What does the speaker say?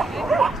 Oh,